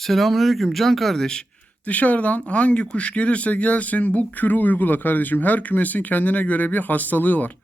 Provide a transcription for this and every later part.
Selamünaleyküm Can kardeş. Dışarıdan hangi kuş gelirse gelsin bu kürü uygula kardeşim. Her kümesin kendine göre bir hastalığı var.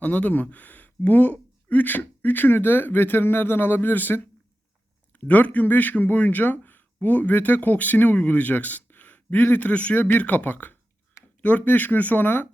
Anladın mı? Bu üç, üçünü de veterinerden alabilirsin. 4 gün 5 gün boyunca bu vetekoksini uygulayacaksın. 1 litre suya bir kapak. 4-5 gün sonra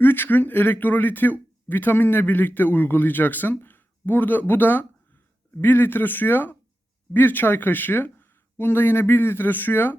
3 gün elektroliti vitaminle birlikte uygulayacaksın. Burada bu da 1 litre suya 1 çay kaşığı. Bunda yine 1 litre suya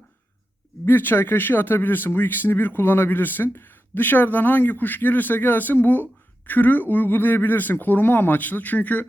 1 çay kaşığı atabilirsin. Bu ikisini bir kullanabilirsin. Dışarıdan hangi kuş gelirse gelsin bu kürü uygulayabilirsin koruma amaçlı. Çünkü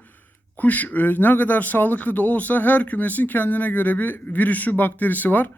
kuş e, ne kadar sağlıklı da olsa her kümesin kendine göre bir virüsü, bakterisi var.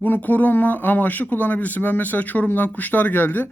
Bunu koruma amaçlı kullanabilirsin. Ben mesela Çorum'dan kuşlar geldi.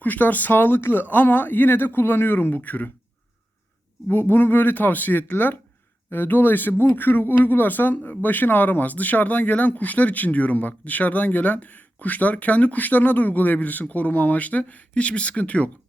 Kuşlar sağlıklı ama yine de kullanıyorum bu kürü. Bu, bunu böyle tavsiye ettiler. E, Dolayısıyla bu kürü uygularsan başın ağrımaz. Dışarıdan gelen kuşlar için diyorum bak. Dışarıdan gelen kuşlar kendi kuşlarına da uygulayabilirsin koruma amaçlı. Hiçbir sıkıntı yok.